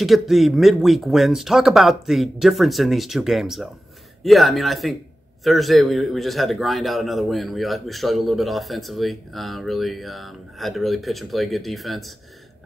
You get the midweek wins. Talk about the difference in these two games, though. Yeah, I mean, I think Thursday we, we just had to grind out another win. We we struggled a little bit offensively. Uh, really um, had to really pitch and play good defense.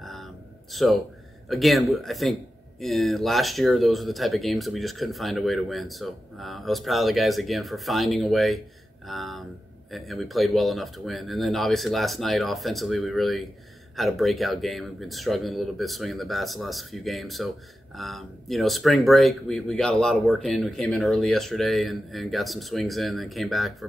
Um, so again, I think in last year those were the type of games that we just couldn't find a way to win. So uh, I was proud of the guys again for finding a way, um, and, and, we played well enough to win. And then obviously last night offensively we really had a breakout game. We've been struggling a little bit swinging the bats the last few games. So um, you know, spring break, we, we got a lot of work in. We came in early yesterday and, and got some swings in, and came back for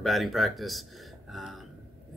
batting practice. Um,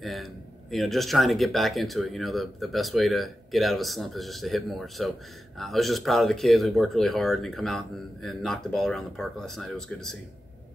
and you know, just trying to get back into it. You know, the, the best way to get out of a slump is just to hit more. So uh, I was just proud of the kids. We worked really hard and come out and, and knocked the ball around the park last night. It was good to see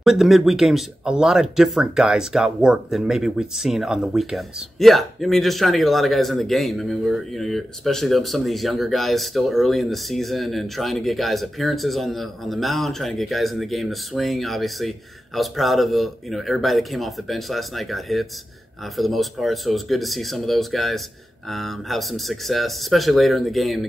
with the midweek games, a lot of different guys got work than maybe we'd seen on the weekends. Yeah, I mean, just trying to get a lot of guys in the game. I mean, we're you know, especially some of these younger guys still early in the season, and trying to get guys appearances on the on the mound, trying to get guys in the game to swing. Obviously, I was proud of the you know everybody that came off the bench last night got hits uh, for the most part, so it was good to see some of those guys um, have some success, especially later in the game. The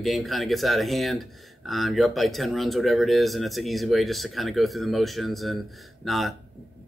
game kind of gets out of hand. Um, you're up by 10 runs, whatever it is, and it's an easy way just to kind of go through the motions and not,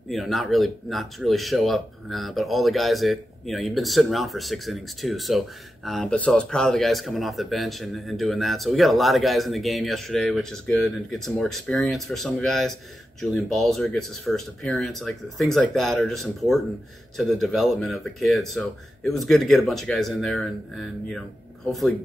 you know, not really, not really show up. Uh, but all the guys that, you know, you've been sitting around for six innings too. So, um, but so I was proud of the guys coming off the bench and, and doing that. So we got a lot of guys in the game yesterday, which is good, and get some more experience for some guys. Julian Balzer gets his first appearance. Like things like that are just important to the development of the kids. So it was good to get a bunch of guys in there and, and you know, hopefully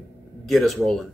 get us rolling.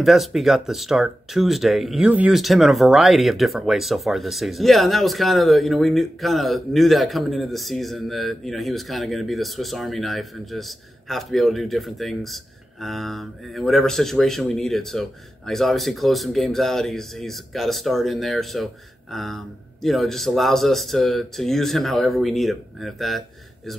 Vespi got the start Tuesday. You've used him in a variety of different ways so far this season. Yeah, and that was kind of the you know we knew, kind of knew that coming into the season that you know he was kind of going to be the Swiss Army knife and just have to be able to do different things um, in whatever situation we needed. So uh, he's obviously closed some games out. He's he's got a start in there. So um, you know it just allows us to to use him however we need him. And if that is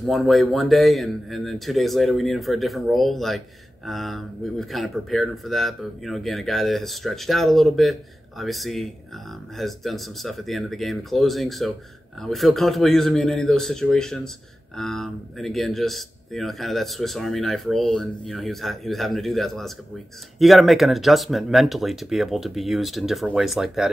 one way one day, and and then two days later we need him for a different role, like um, we, have kind of prepared him for that, but you know, again, a guy that has stretched out a little bit, obviously um, has done some stuff at the end of the game and closing. So uh, we feel comfortable using him in any of those situations. Um, and again, just you know, kind of that Swiss Army knife role, and you know, he was he was having to do that the last couple weeks. You got to make an adjustment mentally to be able to be used in different ways like that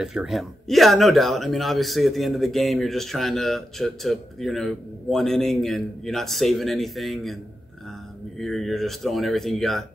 if you're him. Yeah, no doubt. I mean, obviously, at the end of the game, you're just trying to to, to you know one inning, and you're not saving anything, and um, you're, you're just throwing everything you got,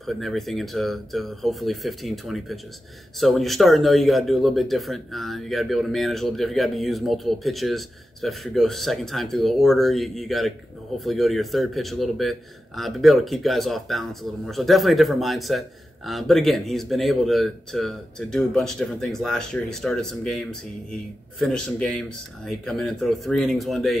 putting everything into to hopefully 15, 20 pitches. So when you're starting though, you got to do a little bit different. Uh, you got to be able to manage a little bit different. You got to use multiple pitches, especially if you go second time through the order. You, you got to hopefully go to your third pitch a little bit, uh, but be able to keep guys off balance a little more. So definitely a different mindset. Um, but again, he's been able to, to, to do a bunch of different things last year. He started some games. He, he finished some games. Uh, he'd come in and throw three innings one day.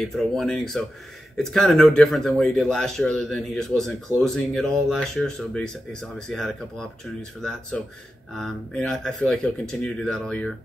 He'd throw one inning. So it's kind of no different than what he did last year, other than he just wasn't closing at all last year. So, but he's, he's obviously had a couple opportunities for that. So, um, I, I feel like he'll continue to do that all year.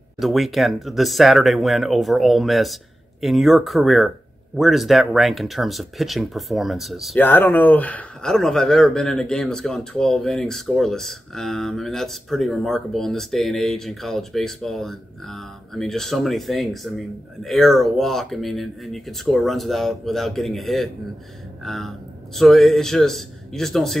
The weekend, the Saturday win over Ole Miss. In your career, where does that rank in terms of pitching performances? Yeah, I don't know. I don't know if I've ever been in a game that's gone 12 innings scoreless. Um, I mean, that's pretty remarkable in this day and age in college baseball, and um, I mean, just so many things. I mean, an error, a walk. I mean, and, and you can score runs without without getting a hit, and um, so it, it's just you just don't see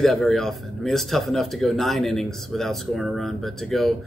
that very often. I mean, it's tough enough to go nine innings without scoring a run, but to go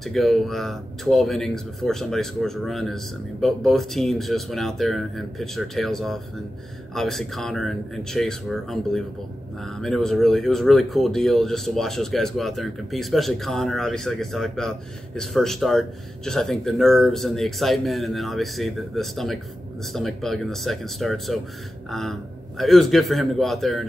to go uh, 12 innings before somebody scores a run is, I mean, bo- both teams just went out there and, and, pitched their tails off, and obviously Connor and, and Chase were unbelievable, um, and it was a really it was a really cool deal just to watch those guys go out there and compete, especially Connor. Obviously, like I talked about his first start, just I think the nerves and the excitement, and then obviously the, the stomach the stomach bug in the second start. So um, it was good for him to go out there and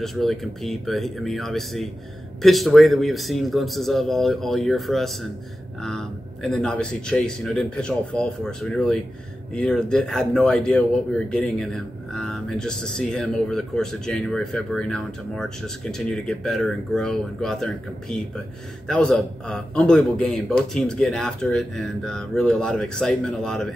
just really compete. But he, I mean, obviously pitched the way that we have seen glimpses of all, all year for us, and um, and then obviously Chase, you know, didn't pitch all fall for us, so we really either did, had no idea what we were getting in him, um, and just to see him over the course of January, February, now into March, just continue to get better and grow and go out there and compete. But that was a, a unbelievable game. Both teams getting after it, and uh, really a lot of excitement, a lot of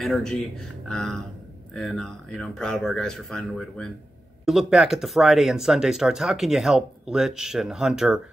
energy, um, and uh, you know, I'm proud of our guys for finding a way to win. You look back at the Friday and Sunday starts. How can you help Litch and Hunter?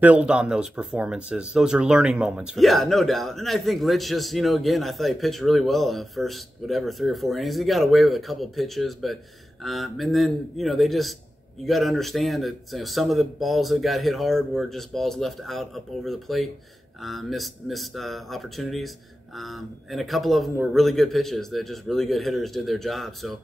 Build on those performances. Those are learning moments for yeah, them. no doubt. And I think Litch just, you know, again, I thought he pitched really well in the first, whatever, three or four innings. He got away with a couple pitches, but, um, and then, you know, they just, you got to understand that you know, some of the balls that got hit hard were just balls left out up over the plate. uh, missed missed uh, opportunities, um, and a couple of them were really good pitches that just really good hitters did their job. So.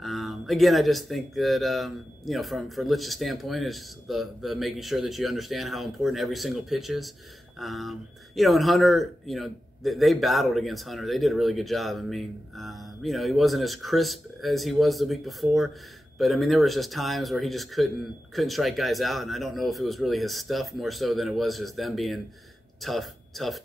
Um, again, I just think that um, you know, from for Litch's standpoint, is the the making sure that you understand how important every single pitch is. Um, you know, and Hunter, you know, they, they, battled against Hunter. They did a really good job. I mean, um, you know, he wasn't as crisp as he was the week before, but I mean, there was just times where he just couldn't couldn't strike guys out, and I don't know if it was really his stuff more so than it was just them being tough tough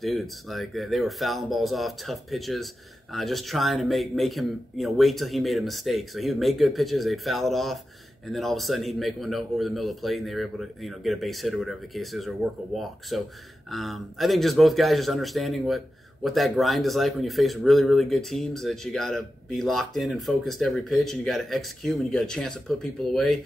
dudes. Like they were fouling balls off, tough pitches uh, just trying to make make him you know wait till he made a mistake. So he would make good pitches, they'd foul it off, and then all of a sudden he'd make one over the middle of the plate, and they were able to you know get a base hit or whatever the case is, or work a walk. So um, I think just both guys just understanding what what that grind is like when you face really really good teams that you got to be locked in and focused every pitch, and you got to execute when you got a chance to put people away.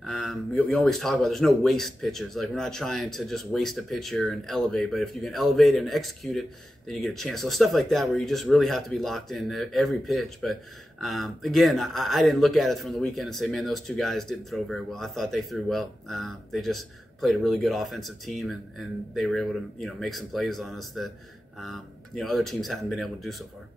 Um, we, we, always talk about there's no waste pitches. Like we're not trying to just waste a pitcher and elevate, but if you can elevate and execute it, then you get a chance. So stuff like that where you just really have to be locked in every pitch. But um, again, I, I, didn't look at it from the weekend and say, man, those two guys didn't throw very well. I thought they threw well. Uh, they just played a really good offensive team, and, and they were able to you know make some plays on us that um, you know other teams hadn't been able to do so far.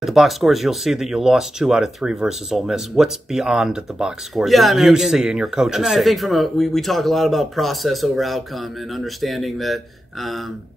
The box scores, you'll see that you lost two out of three versus Ole Miss. Mm-hmm. What's beyond the box scores yeah, that I mean, you again, see and your coaches I, mean, I think from a we, we talk a lot about process over outcome and understanding that um,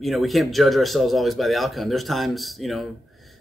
you know, we can't judge ourselves always by the outcome. There's times, you know,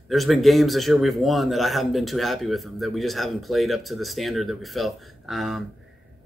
there's been games this year we've won that I haven't been too happy with them, that we just haven't played up to the standard that we felt. Um,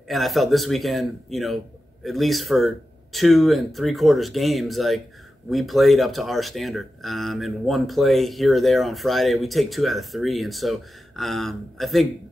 and I felt this weekend, you know, at least for two and three quarters games, like we played up to our standard. Um, and one play here or there on Friday, we take two out of three. And so um, I think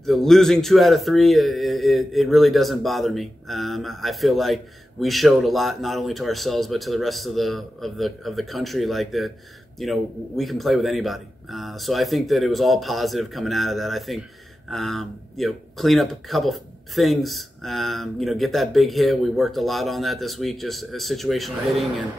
the losing two out of three, it, it, it really doesn't bother me. Um, I feel like we showed a lot, not only to ourselves but to the rest of the of the of the country, like that. You know, we can play with anybody. Uh, so I think that it was all positive coming out of that. I think um, you know, clean up a couple things. Um, you know, get that big hit. We worked a lot on that this week, just situational hitting and.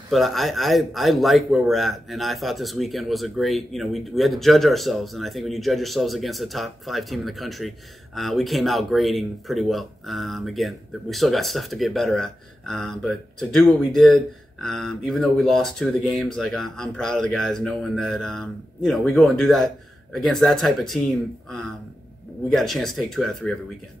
But I, I, I like where we're at, and I thought this weekend was a great. You know, we, we had to judge ourselves, and I think when you judge yourselves against a top five team in the country, uh, we came out grading pretty well. Um, again, we still got stuff to get better at, um, but to do what we did, um, even though we lost two of the games, like I, am proud of the guys, knowing that um, you know we go and do that against that type of team. Um, we got a chance to take two out of three every weekend,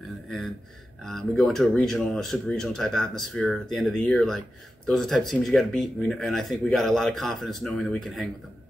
and, and um, we go into a regional, a super regional type atmosphere at the end of the year, like those are the type of teams you got to beat. And I think we got a lot of confidence knowing that we can hang with them.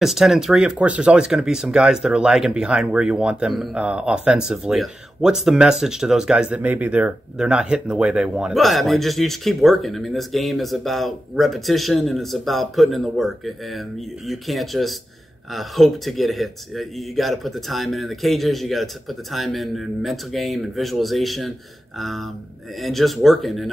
It's 10 and 3. Of course, there's always going to be some guys that are lagging behind where you want them mm-hmm. uh, offensively. Yeah. What's the message to those guys that maybe they're they're not hitting the way they want? Well, I mean, just you just keep working. I mean, this game is about repetition and it's about putting in the work. And you, you can't just uh, hope to get hits. You, you got to put the time in in the cages. You got to put the time in in mental game and visualization, um, and just working and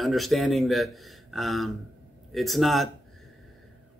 understanding that um, it's not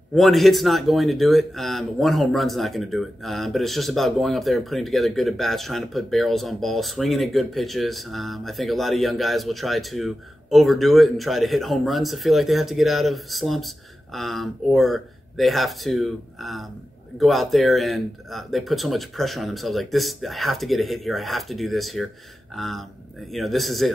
one hit's not going to do it. Um, one home run's not going to do it. Um, but it's just about going up there and putting together good at bats, trying to put barrels on balls, swinging at good pitches. Um, I think a lot of young guys will try to overdo it and try to hit home runs to feel like they have to get out of slumps, um, or they have to um, go out there and uh, they put so much pressure on themselves. Like this, I have to get a hit here. I have to do this here. Um, you know, this is it.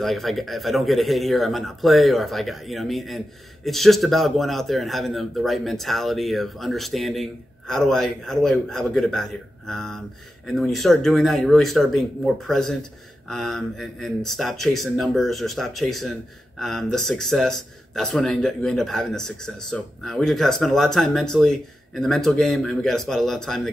Like if I if I don't get a hit here, I might not play. Or if I got, you know, I mean, and it's just about going out there and having the, the right mentality of understanding how do I how do I have a good at bat here. Um, and when you start doing that, you really start being more present um, and, and, stop chasing numbers or stop chasing um, the success. That's when you end up having the success. So uh, we just kind of spend a lot of time mentally in the mental game, and we got to spend a lot of time in the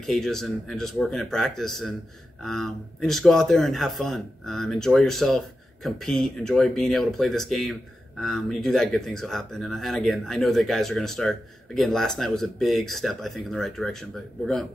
cages and, and just working at practice and um, and just go out there and have fun, um, enjoy yourself, compete, enjoy being able to play this game. Um, when you do that, good things will happen. And, and again, I know that guys are going to start. Again, last night was a big step, I think, in the right direction. But we're going.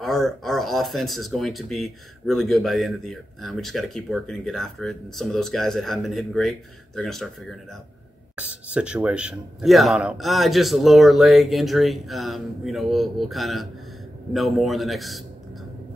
Our our offense is going to be really good by the end of the year. Um, we just got to keep working and get after it. And some of those guys that haven't been hitting great, they're going to start figuring it out situation. Yeah, uh, just a lower leg injury. Um, you know, we'll, we'll kind of know more in the next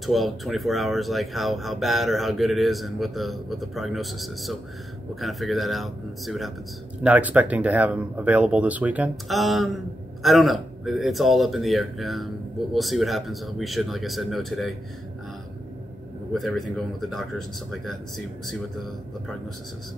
12, 24 hours, like how, how bad or how good it is and what the what the prognosis is. So we'll kind of figure that out and see what happens. Not expecting to have him available this weekend. Um, I don't know. It's all up in the air. Um, we'll, we'll, see what happens. We should, like I said, know today. Um, with everything going with the doctors and stuff like that, and see see what the, the prognosis is.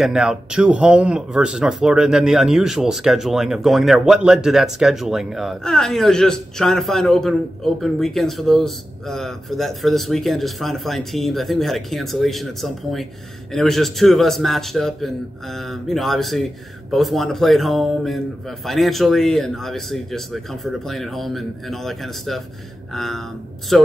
Weekend now, two home versus North Florida, and then the unusual scheduling of going there. What led to that scheduling? Uh, uh, you know, just trying to find open open weekends for those uh, for that for this weekend. Just trying to find teams. I think we had a cancellation at some point, and it was just two of us matched up, and um, you know, obviously both wanting to play at home and uh, financially, and obviously just the comfort of playing at home and, and all that kind of stuff. Um, so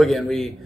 again, we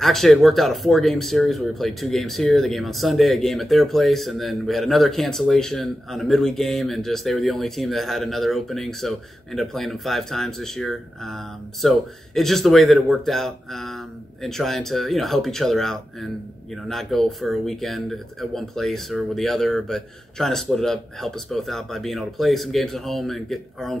actually had worked out a four game series where we played two games here, the game on Sunday, a game at their place, and then we had another cancellation on a midweek game, and just they were the only team that had another opening, so ended up playing them five times this year. Um, so it's just the way that it worked out, um, and trying to you know help each other out, and you know not go for a weekend at one place or with the other, but trying to split it up, help us both out by being able to play some games at home and get our own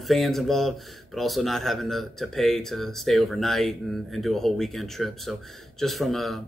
fans involved, but also not having to, to pay to stay overnight and, and do a whole weekend trip. So just from a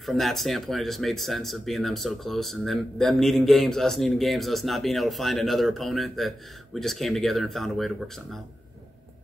from that standpoint, it just made sense of being them so close and them them needing games, us needing games, us not being able to find another opponent that we just came together and found a way to work something out.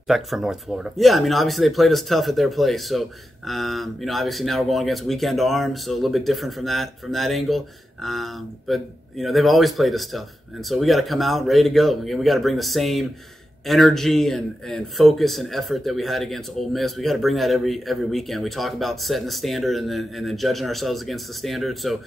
Back from North Florida. Yeah, I mean, obviously they played us tough at their place, so um, you know, obviously now we're going against Weekend Arms, so a little bit different from that from that angle. Um, but you know, they've always played us tough, and so we got to come out ready to go. Again, we got to bring the same energy and, and focus and effort that we had against Ole Miss. We got to bring that every every weekend. We talk about setting the standard and then and then judging ourselves against the standard. So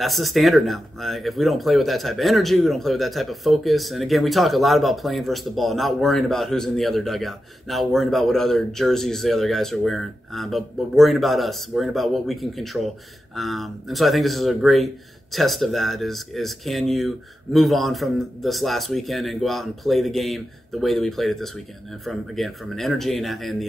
that's the standard now. Uh, if we don't play with that type of energy, we don't play with that type of focus. And again, we talk a lot about playing versus the ball, not worrying about who's in the other dugout, not worrying about what other jerseys the other guys are wearing, um, but, but worrying about us, worrying about what we can control. Um, and so I think this is a great test of that is is can you move on from this last weekend and go out and play the game the way that we played it this weekend? And from again from an energy and, and the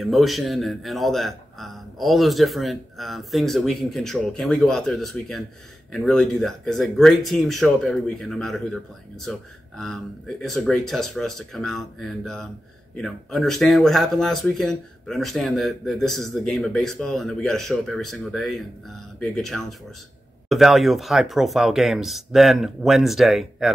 emotion and, and all that um, all those different um, things that we can control. Can we go out there this weekend and really do that? Because a great team show up every weekend no matter who they're playing. And so um, it's a great test for us to come out and um, you know understand what happened last weekend but understand that, that this is the game of baseball and that we got to show up every single day and uh, be a good challenge for us the value of high profile games. Then Wednesday at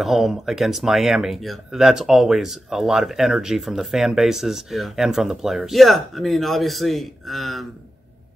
home against Miami. Yeah. That's always a lot of energy from the fan bases yeah. and from the players. Yeah. I mean, obviously, um,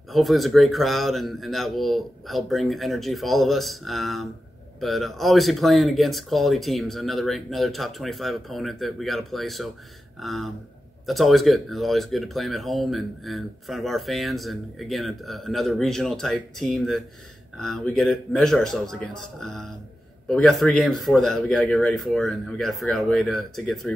hopefully it's a great crowd and, and that will help bring energy for all of us. Um, but uh, obviously playing against quality teams, another another top 25 opponent that we got to play. So um, that's always good. It's always good to play them at home and, and in front of our fans. And again, a, another regional type team that uh, we get to measure ourselves against. Um, but we got three games before that we got to get ready for, and we got to figure out a way to, to get three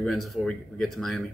wins before we, we get to Miami.